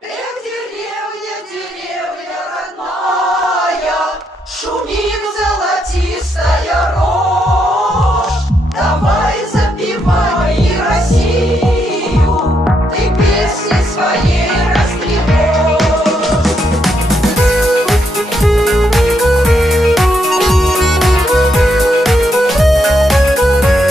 Эх,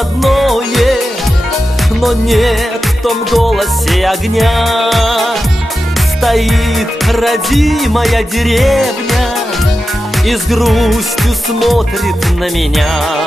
родное, но нет в том голосе огня. Стоит родимая деревня и с грустью смотрит на меня.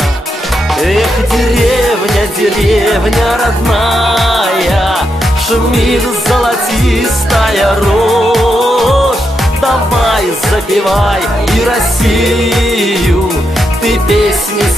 Эх, деревня, деревня родная, Шумит золотистая рожь. Давай запивай и Россию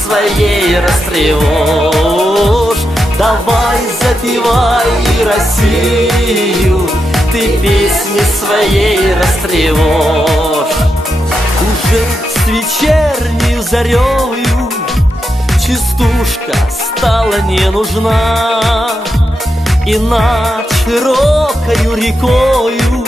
своей растревожь Давай запивай Россию Ты песни своей растревожь Уже с вечерней зарею Частушка стала не нужна. И над широкою рекою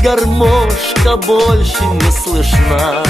гармошка больше не слышна.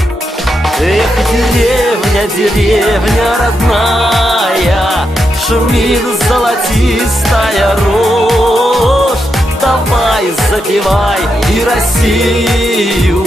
Эх, деревня, деревня родная, Шумит золотистая рожь. Давай запивай и Россию,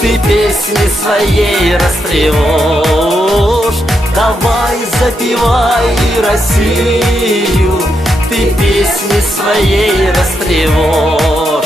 Ты песни своей растревожь. Давай запивай и Россию, Ты песни своей растревожь.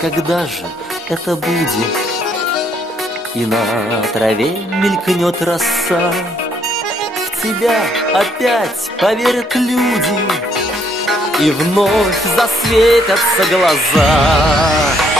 Когда же это будет? И на траве мелькнет роса. В тебя опять поверят люди И вновь засветятся глаза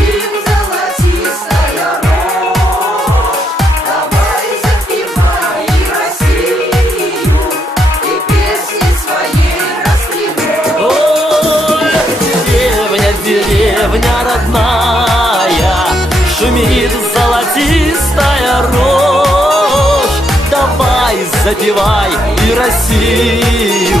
Давай запивай и Россию,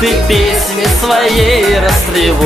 Ты песни своей растревожь.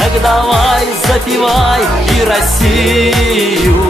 Так давай запивай и Россию,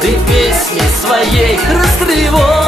Ты песни своей растревожь.